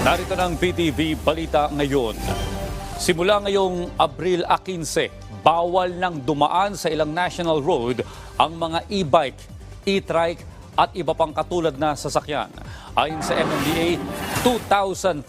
Narito ng BTV Balita ngayon. Simula ngayong Abril 15, bawal nang dumaan sa ilang national road ang mga e-bike, e-trike at iba pang katulad na sasakyan. Ayon sa MMDA, 2,500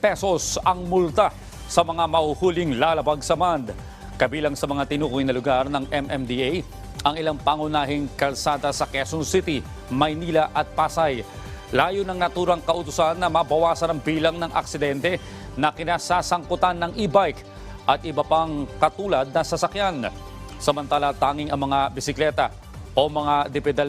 pesos ang multa sa mga mahuhuling lalabag sa MAND. Kabilang sa mga tinukoy na lugar ng MMDA, ang ilang pangunahing kalsada sa Quezon City, Maynila at Pasay. Layo ng naturang kautusan na mabawasan ang bilang ng aksidente na kinasasangkutan ng e-bike at iba pang katulad na sasakyan. Samantala, tanging ang mga bisikleta o mga dipedal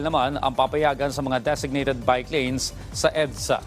naman ang papayagan sa mga designated bike lanes sa EDSA.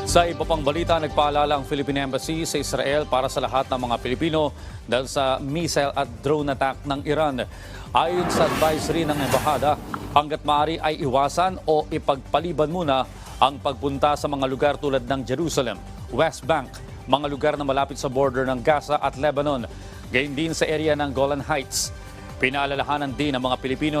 Sa iba pang balita, nagpaalala ang Philippine Embassy sa Israel para sa lahat ng mga Pilipino dahil sa missile at drone attack ng Iran. Ayon sa advisory ng embahada, hanggat maaari ay iwasan o ipagpaliban muna ang pagpunta sa mga lugar tulad ng Jerusalem, West Bank, mga lugar na malapit sa border ng Gaza at Lebanon, gayon din sa area ng Golan Heights. Pinaalalahanan din ang mga Pilipino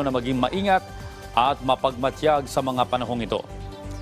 na maging maingat at mapagmatyag sa mga panahong ito.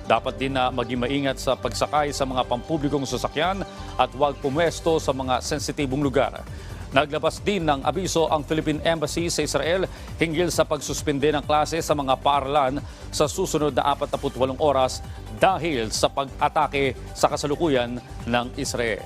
Dapat din na maging maingat sa pagsakay sa mga pampublikong sasakyan at huwag pumwesto sa mga sensitibong lugar. Naglabas din ng abiso ang Philippine Embassy sa Israel hinggil sa pagsuspende ng klase sa mga paaralan sa susunod na 48 oras dahil sa pag-atake sa kasalukuyan ng Israel.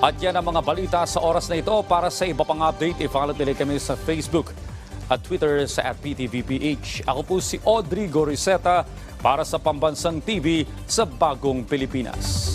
At yan ang mga balita sa oras na ito. Para sa iba pang update, i-follow nila kami sa Facebook at Twitter sa at PTVPH. Ako po si Audrey Goriseta para sa Pambansang TV sa Bagong Pilipinas.